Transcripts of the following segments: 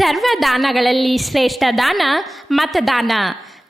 ಸರ್ವದಾನಗಳಲ್ಲಿ ಶ್ರೇಷ್ಠ ದಾನ, ಮತದಾನ.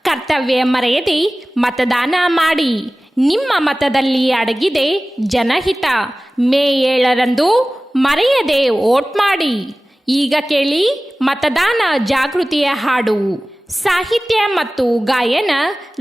ಕರ್ತವ್ಯ ಮರೆಯದೆ ಮತದಾನ ಮಾಡಿ. ನಿಮ್ಮ ಮತದಲ್ಲಿ ಅಡಗಿದೆ ಜನಹಿತ. ಮೇ ಏಳರಂದು ಮರೆಯದೆ ಓಟ್ ಮಾಡಿ. ಈಗ ಕೇಳಿ ಮತದಾನ ಜಾಗೃತಿಯ ಹಾಡು. ಸಾಹಿತ್ಯ ಮತ್ತು ಗಾಯನ,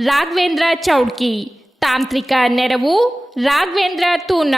ರಾಘವೇಂದ್ರ ಚೌಡ್ಕಿ. ತಾಂತ್ರಿಕ ನೆರವು, ರಾಘವೇಂದ್ರ ತೂನ.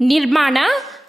ನಿರ್ಮಾಣ,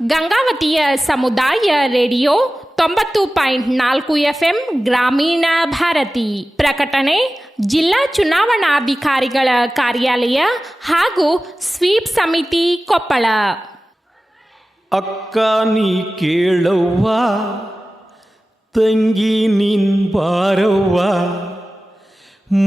ಗಂಗಾವತಿಯ ಸಮುದಾಯ ರೇಡಿಯೋ ತೊಂಬತ್ತು ಪಾಯಿಂಟ್ ನಾಲ್ಕು ಎಫ್ಎಂ ಗ್ರಾಮೀಣ ಭಾರತಿ. ಪ್ರಕಟಣೆ, ಜಿಲ್ಲಾ ಚುನಾವಣಾಧಿಕಾರಿಗಳ ಕಾರ್ಯಾಲಯ ಹಾಗೂ ಸ್ವೀಪ್ ಸಮಿತಿ ಕೊಪ್ಪಳ. ಅಕ್ಕ, ನೀ ಕೇಳವ್ವ, ತಂಗಿ ನಿನ್ ಬಾರವ್ವ,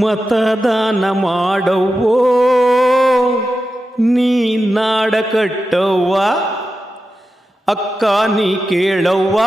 ಮತದಾನ ಮಾಡವ್ವೋ, ನೀ ನಾಡ ಕಟ್ಟವ್ವ, ಅಕ್ಕ, ನೀ ಕೇಳವ್ವ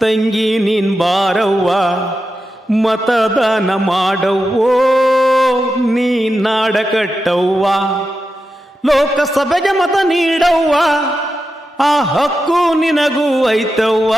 ತಂಗಿ ನೀನ್ ಬಾರವ್ವ, ಮತದಾನ ಮಾಡವ್ವೋ, ನೀ ನಾಡ ಕಟ್ಟವ್ವ. ಲೋಕಸಭೆಗೆ ಮತ ನೀಡವ್ವ, ಆ ಹಕ್ಕು ನಿನಗೂ ಐತವ್ವ.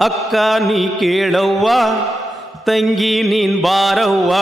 ಅಕ್ಕ ನೀ ಕೇಳವ್ವ, ತಂಗಿ ನೀನ್ ಬಾರವ್ವ,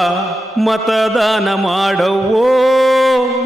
ಮತದಾನ ಮಾಡವ್ವೋ,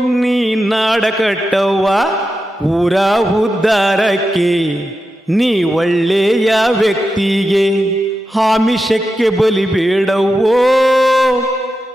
ನೀ ನಾಡ ಕಟ್ಟವ್ವ. ಊರ ಉದ್ಧಾರಕ್ಕೆ ನೀ ಒಳ್ಳೆಯ ವ್ಯಕ್ತಿಗೆ ಹಾಮಿಷಕ್ಕೆ ಬಲಿ ಬೇಡವೋ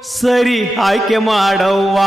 ಸರಿ ಆಯ್ಕೆ ಮಾಡವ್ವ.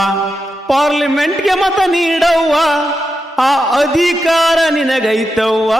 ಪಾರ್ಲಿಮೆಂಟ್ಗೆ ಮತ ನೀಡವ್ವ. ಆ ಅಧಿಕಾರ ನಿನಗೈತವ್ವ.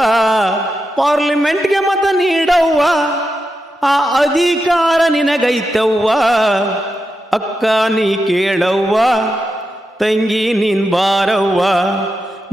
ಪಾರ್ಲಿಮೆಂಟ್ಗೆ ಮತ ನೀಡವ್ವ. ಆ ಅಧಿಕಾರ ನಿನಗೈತವ್ವ. ಅಕ್ಕ ನೀ ಕೇಳವ್ವ. ತಂಗಿ ನೀನ್ ಬಾರವ್ವ.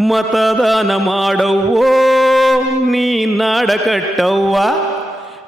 ಮತದಾನ ಮಾಡವ್ವೋ. ನೀ ನಾಡ ಕಟ್ಟವ್ವ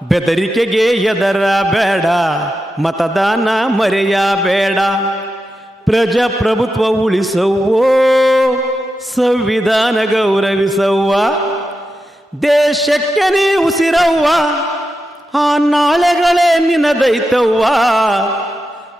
ಬೆದರಿಕೆಗೆ ಎದರ ಬೇಡ, ಮತದಾನ ಮರೆಯ ಬೇಡ. ಪ್ರಜಾಪ್ರಭುತ್ವ ಉಳಿಸವ್ವೋ, ಸಂವಿಧಾನ ಗೌರವಿಸವ್ವ. ದೇಶಕ್ಕೆ ನೀ ಉಸಿರವ್ವ ಆ ನಾಳೆಗಳೇ ನಿನದೈತವ್ವ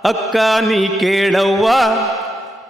ಅಕ್ಕ ನೀ ಕೇಳವ್ವ,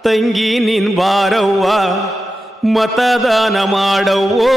ತಂಗಿ ನೀನ್ ಬಾರವ್ವ, ಮತದಾನ ಮಾಡವ್ವೋ.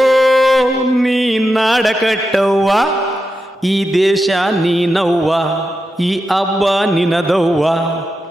ನೀ ನಾಡ ಕಟ್ಟವ್ವ ಈ ದೇಶ ನೀನವ್ವ ಈ ಹಬ್ಬ ನಿನದವ್ವ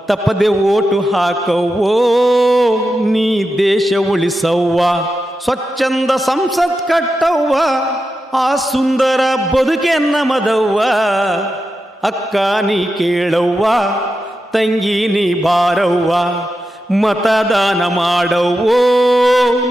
ತಪ್ಪದೆ ಓಟು ಹಾಕವ್ವೋ, ನೀ ದೇಶ ಉಳಿಸವ್ವ. ಸ್ವಚ್ಛಂದ ಸಂಸತ್ ಕಟ್ಟವ್ವ, ಆ ಸುಂದರ ಬದುಕೆ ನಮದವ್ವ. ಅಕ್ಕ ನೀ ಕೇಳವ್ವ, ತಂಗಿ ನೀ ಬಾರವ್ವ. ಮತದಾನ ಮಾಡವ್ವೋ,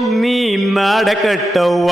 ನೀ ನಾಡ ಕಟ್ಟವ್ವ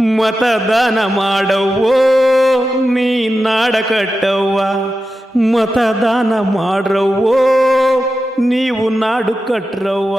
ಮತದಾನ ಮಾಡವ್ವೋ ನೀ ನಾಡ ಕಟ್ಟವ್ವ ಮತದಾನ ಮಾಡ್ರವ್ವೋ ನೀವು ನಾಡು ಕಟ್ರವ್ವ.